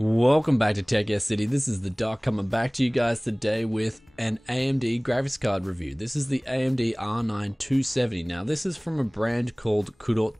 Welcome back to Tech City. This is the Doc coming back to you guys today with an AMD graphics card review. This is the AMD R9 270. Now, this is from a brand called Kuro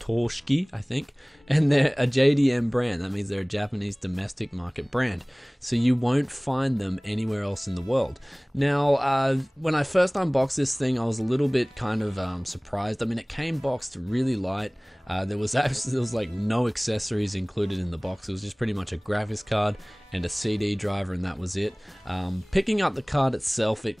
Torshki, I think, and they're a JDM brand. That means they're a Japanese domestic market brand. So you won't find them anywhere else in the world. Now, uh, when I first unboxed this thing, I was a little bit kind of um, surprised. I mean, it came boxed really light. Uh, there was absolutely, there was like no accessories included in the box. It was just pretty much a graphics card and a CD driver, and that was it. Um, picking up the card itself, it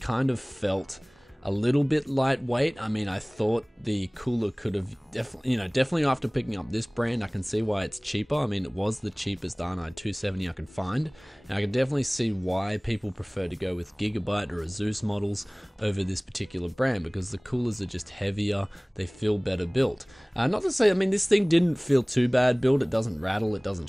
kind of felt a little bit lightweight. I mean, I thought the cooler could have definitely, you know, definitely after picking up this brand, I can see why it's cheaper. I mean, it was the cheapest R9 270 I can find. And I can definitely see why people prefer to go with Gigabyte or Asus models over this particular brand because the coolers are just heavier, they feel better built. Uh, not to say, I mean, this thing didn't feel too bad built. It doesn't rattle, it doesn't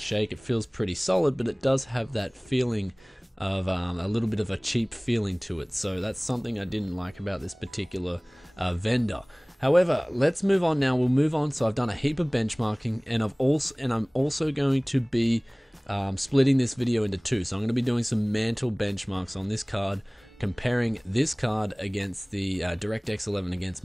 shake, it feels pretty solid, but it does have that feeling of um, a little bit of a cheap feeling to it. So that's something I didn't like about this particular uh, vendor. However, let's move on now. We'll move on. So I've done a heap of benchmarking, and I've also and I'm also going to be um, splitting this video into two. So I'm going to be doing some Mantle benchmarks on this card, comparing this card against the uh, DirectX 11 against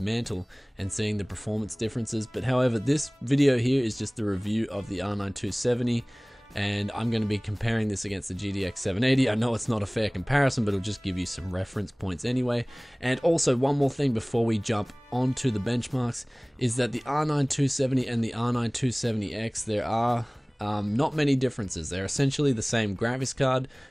Mantle, and seeing the performance differences. But however, this video here is just the review of the R9 270 and I'm going to be comparing this against the GTX 780. I know it's not a fair comparison, but it'll just give you some reference points anyway. And also, one more thing before we jump onto the benchmarks is that the R9 270 and the R9 270X, there are um, not many differences. They're essentially the same graphics card,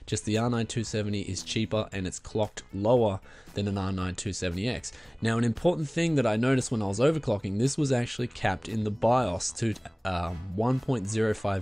just the R9 270 is cheaper and it's clocked lower than an R9 270X. Now, an important thing that I noticed when I was overclocking, this was actually capped in the BIOS to um, 1.05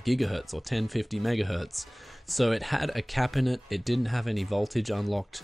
gigahertz or 1050 megahertz. So it had a cap in it. It didn't have any voltage unlocked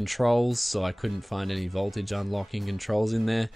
controls, so I couldn't find any voltage unlocking controls in there.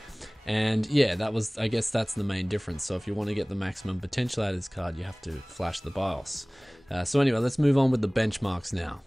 And yeah, that was, I guess that's the main difference. So if you want to get the maximum potential out of this card, you have to flash the BIOS. Uh, so anyway, let's move on with the benchmarks now.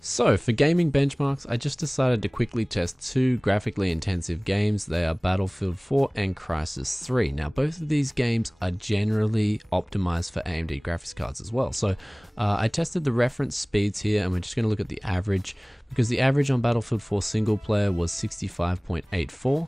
So, for gaming benchmarks, I just decided to quickly test two graphically intensive games. They are Battlefield 4 and Crysis 3. Now, both of these games are generally optimized for AMD graphics cards as well. So, uh, I tested the reference speeds here, and we're just going to look at the average because the average on Battlefield 4 single player was 65.84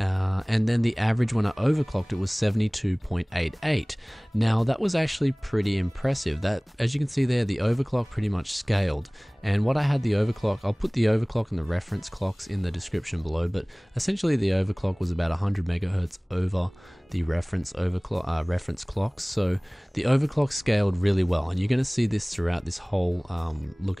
uh, and then the average when I overclocked it was 72.88. Now that was actually pretty impressive. That, as you can see there, the overclock pretty much scaled. And what I had the overclock, I'll put the overclock and the reference clocks in the description below, but essentially the overclock was about 100 megahertz over the reference overclock uh, reference clocks. So the overclock scaled really well, and you're going to see this throughout this whole um, look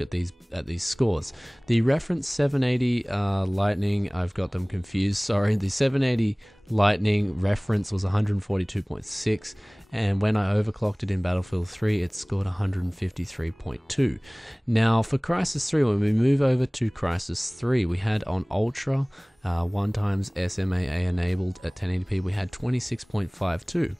at these at these scores. The reference 780 uh, Lightning, I've got them confused. Sorry, the 780 Lightning reference was 142.6 and when I overclocked it in Battlefield 3 it scored 153.2. Now for Crysis 3 when we move over to Crysis 3 we had on Ultra uh, one times SMAA enabled at 1080p we had 26.52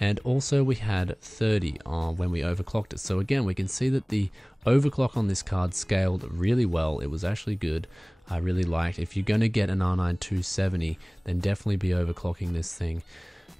and also we had 30 uh, when we overclocked it. So again we can see that the overclock on this card scaled really well. It was actually good. I really liked. If you're going to get an R9 270 then definitely be overclocking this thing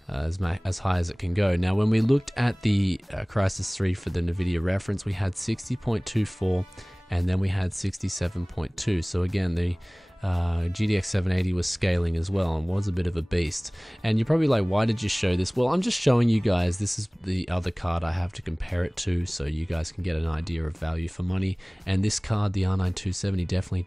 uh, as, as high as it can go. Now, when we looked at the uh, Crysis 3 for the NVIDIA reference, we had 60.24 and then we had 67.2. So again, the uh, GTX 780 was scaling as well and was a bit of a beast. And you're probably like, why did you show this? Well, I'm just showing you guys this is the other card I have to compare it to so you guys can get an idea of value for money. And this card, the R9 270, definitely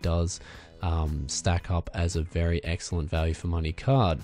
does um, stack up as a very excellent value for money card.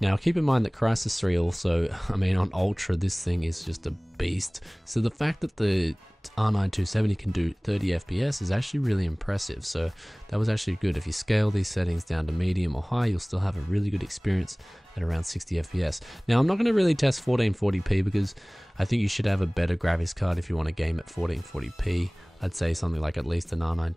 Now, keep in mind that Crysis 3 also, I mean, on Ultra, this thing is just a beast. So the fact that the R9 270 can do 30 FPS is actually really impressive. So that was actually good. If you scale these settings down to medium or high, you'll still have a really good experience at around 60 FPS. Now, I'm not going to really test 1440p because I think you should have a better graphics card if you want to game at 1440p. I'd say something like at least an R9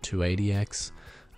280X.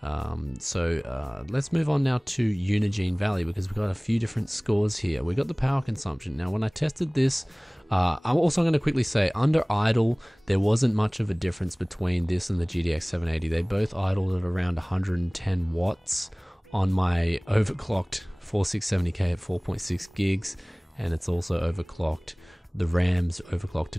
Um, so uh, let's move on now to Unigine Valley because we've got a few different scores here. We've got the power consumption. Now when I tested this, uh, I'm also going to quickly say under idle, there wasn't much of a difference between this and the GTX 780. They both idled at around 110 watts on my overclocked 4670K at 4.6 gigs and it's also overclocked the RAMs overclocked to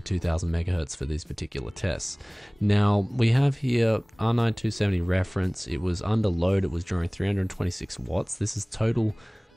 2000 megahertz for these particular tests. Now we have here R9 270 reference. It was under load. It was drawing 326 watts. This is total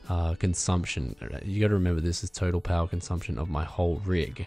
uh, consumption. You got to remember this is total power consumption of my whole rig.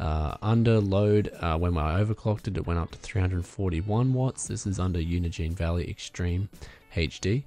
Uh, under load, uh, when I overclocked it, it went up to 341 watts. This is under Unigine Valley Extreme HD.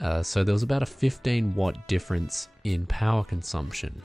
Uh, so there was about a 15 watt difference in power consumption,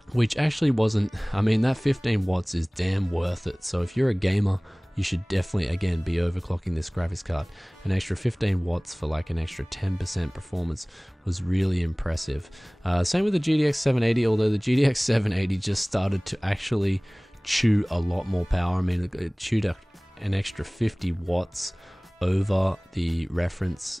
which actually wasn't, I mean, that 15 watts is damn worth it. So if you're a gamer, you should definitely, again, be overclocking this graphics card. An extra 15 watts for like an extra 10% performance was really impressive. Uh, same with the GTX 780, although the GTX 780 just started to actually chew a lot more power. I mean, it chewed a, an extra 50 watts over the reference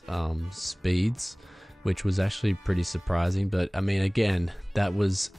um, speeds, which was actually pretty surprising. But I mean, again, that was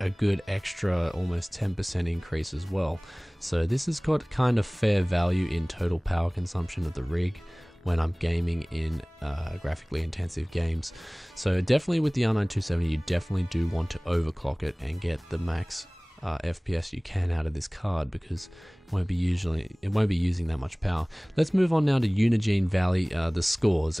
a good extra almost 10% increase as well. So this has got kind of fair value in total power consumption of the rig when I'm gaming in uh, graphically intensive games. So definitely with the R9 270, you definitely do want to overclock it and get the max uh, FPS you can out of this card because it won't be usually it won't be using that much power. Let's move on now to Unigine Valley, uh, the scores.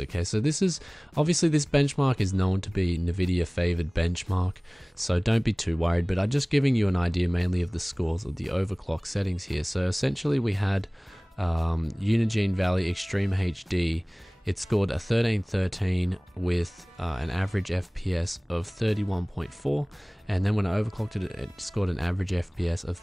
Okay, so this is obviously this benchmark is known to be NVIDIA favored benchmark, so don't be too worried. But I'm just giving you an idea mainly of the scores of the overclock settings here. So essentially we had um, Valley Extreme HD it scored a 1313 with uh, an average FPS of 31.4, and then when I overclocked it, it scored an average FPS of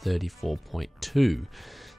34.2.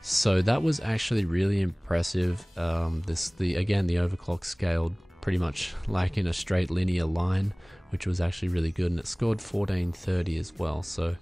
So that was actually really impressive. Um, this the again the overclock scaled pretty much like in a straight linear line, which was actually really good, and it scored 1430 as well. So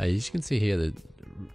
uh, as you can see here, that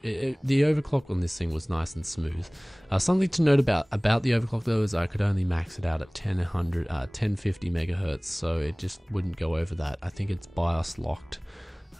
it, the overclock on this thing was nice and smooth. Uh, something to note about about the overclock though is I could only max it out at 1000, uh, 1050 megahertz, so it just wouldn't go over that. I think it's BIOS locked.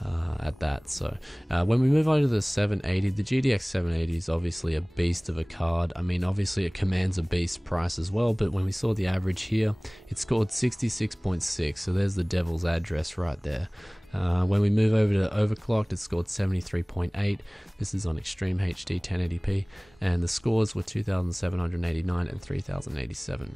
Uh, at that. So uh, when we move on to the 780, the GTX 780 is obviously a beast of a card. I mean, obviously it commands a beast price as well, but when we saw the average here, it scored 66.6. So there's the devil's address right there. Uh, when we move over to overclocked, it scored 73.8. This is on Extreme HD 1080p, and the scores were 2,789 and 3,087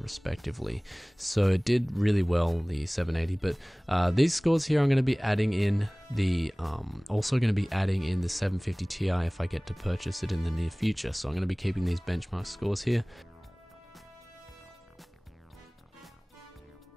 respectively. So it did really well, the 780. But uh, these scores here, I'm going to be adding in the um, also going to be adding in the 750 Ti if I get to purchase it in the near future. So I'm going to be keeping these benchmark scores here.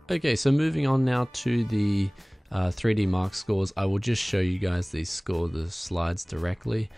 Okay, so moving on now to the uh, 3D Mark scores. I will just show you guys these score the slides directly.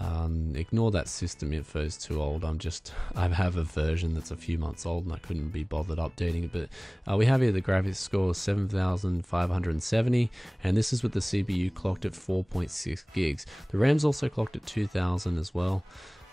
Um, ignore that system info is too old. I'm just I have a version that's a few months old and I couldn't be bothered updating it. But uh, we have here the graphics score 7,570, and this is with the CPU clocked at 4.6 gigs. The RAM's also clocked at 2,000 as well,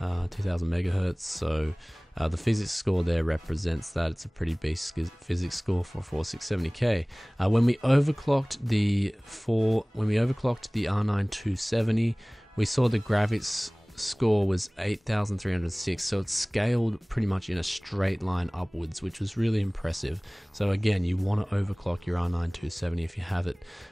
uh, 2,000 megahertz. So uh, the physics score there represents that. It's a pretty basic physics score for 4670K. Uh, when we overclocked the four, when we overclocked the R9 270, we saw the graphics score was 8306 so it scaled pretty much in a straight line upwards which was really impressive. So again you want to overclock your R9 270 if you have it.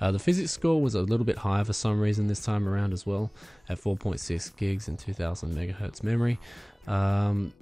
Uh, the physics score was a little bit higher for some reason this time around as well at 4.6 gigs and 2000 megahertz memory. Um,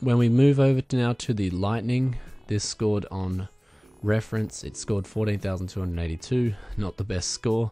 when we move over to now to the Lightning, this scored on reference, it scored 14,282, not the best score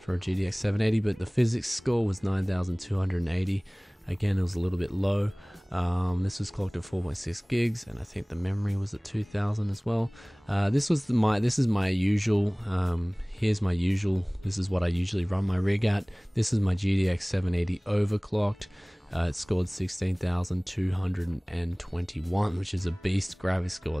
for a GTX 780, but the physics score was 9,280. Again, it was a little bit low. Um, this was clocked at 4.6 gigs, and I think the memory was at 2,000 as well. Uh, this was my this is my usual. Um, here's my usual. This is what I usually run my rig at. This is my GTX 780 overclocked. Uh, it scored 16,221, which is a beast graphics score.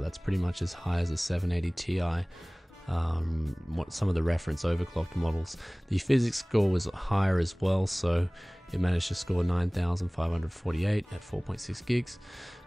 That's pretty much as high as a 780 Ti. Um, what some of the reference overclocked models. The physics score was higher as well, so it managed to score 9,548 at 4.6 gigs.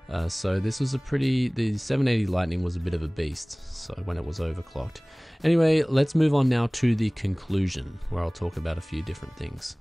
Uh, so this was a pretty, the 780 Lightning was a bit of a beast, so when it was overclocked. Anyway, let's move on now to the conclusion, where I'll talk about a few different things.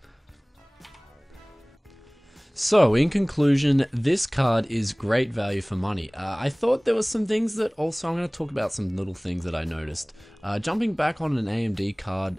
So, in conclusion, this card is great value for money. Uh, I thought there was some things that also, I'm going to talk about some little things that I noticed. Uh, jumping back on an AMD card,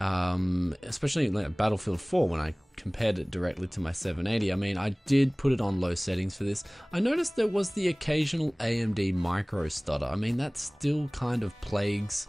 um, especially like Battlefield 4, when I compared it directly to my 780. I mean, I did put it on low settings for this. I noticed there was the occasional AMD micro stutter. I mean, that still kind of plagues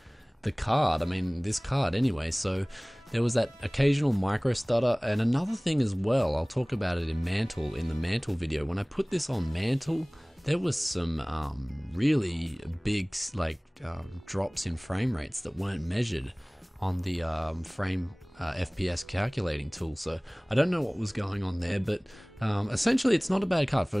the card. I mean, this card anyway. So there was that occasional micro stutter. And another thing as well, I'll talk about it in Mantle, in the Mantle video. When I put this on Mantle, there was some um, really big like um, drops in frame rates that weren't measured on the um, frame uh, FPS calculating tool. So I don't know what was going on there, but um, essentially it's not a bad card for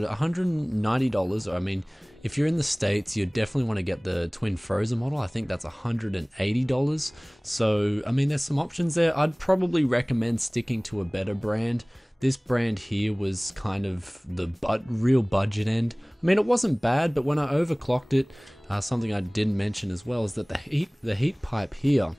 $190. I mean, if you're in the States, you definitely want to get the Twin Frozr model. I think that's $180. So, I mean, there's some options there. I'd probably recommend sticking to a better brand. This brand here was kind of the but real budget end. I mean, it wasn't bad, but when I overclocked it, uh, something I didn't mention as well is that the heat, the heat pipe here,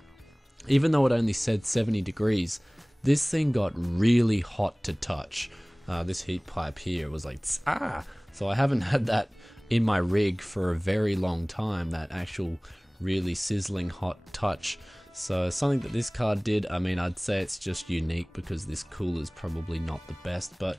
even though it only said 70 degrees, this thing got really hot to touch. Uh, this heat pipe here was like, ah! So I haven't had that in my rig for a very long time, that actual really sizzling hot touch. So something that this card did, I mean, I'd say it's just unique because this cooler is probably not the best, but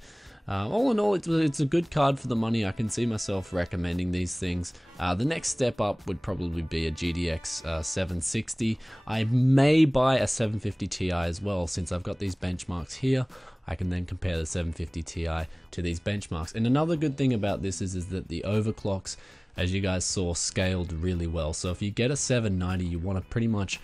uh, all in all, it's, it's, a good card for the money. I can see myself recommending these things. Uh, the next step up would probably be a GTX uh, 760. I may buy a 750 Ti as well, since I've got these benchmarks here. I can then compare the 750 Ti to these benchmarks. And another good thing about this is, is that the overclocks, as you guys saw, scaled really well. So if you get a 790, you want to pretty much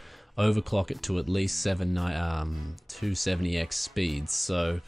overclock it to at least 7 um, 270x speeds. So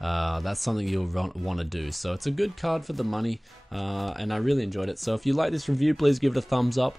uh, that's something you'll want to do. So it's a good card for the money, uh, and I really enjoyed it. So if you like this review, please give it a thumbs up.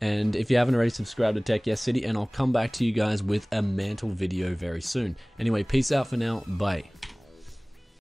And if you haven't already, subscribe to Tech Yes City, and I'll come back to you guys with a mantle video very soon. Anyway, peace out for now. Bye.